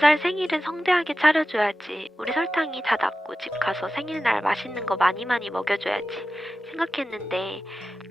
살 생일은 성대하게 차려줘야지. 우리 설탕이 다 낫고 집 가서 생일날 맛있는 거 많이 많이 먹여줘야지. 생각했는데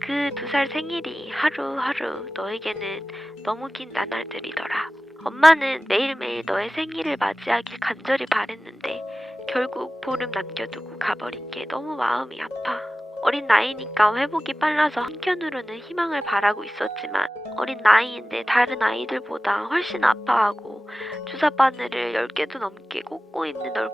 그 두 살 생일이 하루하루 너에게는 너무 긴 나날들이더라. 엄마는 매일매일 너의 생일을 맞이하길 간절히 바랬는데 결국 보름 남겨두고 가버린 게 너무 마음이 아파. 어린 나이니까 회복이 빨라서 한켠으로는 희망을 바라고 있었지만 어린 나이인데 다른 아이들보다 훨씬 아파하고 주사 바늘을 10개도 넘게 꽂고 있는 널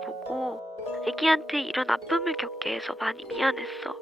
보고 애기한테 이런 아픔을 겪게 해서 많이 미안했어.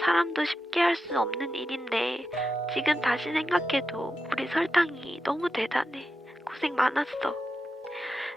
사람도 쉽게 할 수 없는 일인데 지금 다시 생각해도 우리 설탕이 너무 대단해. 고생 많았어.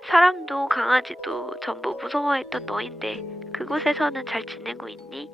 사람도 강아지도 전부 무서워했던 너인데 그곳에서는 잘 지내고 있니?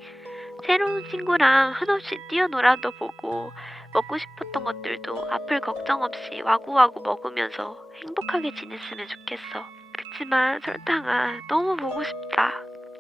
새로운 친구랑 한없이 뛰어놀아도 보고 먹고 싶었던 것들도 아플 걱정 없이 와구와구 먹으면서 행복하게 지냈으면 좋겠어. 그치만 설탕아 너무 보고 싶다.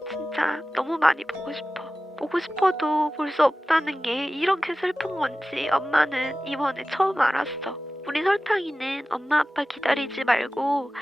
진짜 너무 많이 보고 싶어. 보고 싶어도 볼 수 없다는 게 이렇게 슬픈 건지 엄마는 이번에 처음 알았어. 우리 설탕이는 엄마 아빠 기다리지 말고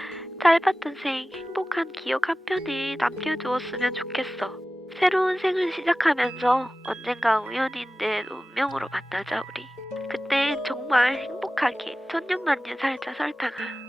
짧았던 생 행복한 기억 한 편을 남겨두었으면 좋겠어. 새로운 생을 시작하면서 언젠가 우연인 듯 운명으로 만나자 우리. 그때 정말 행복하게 천년만년 살자 설탕아.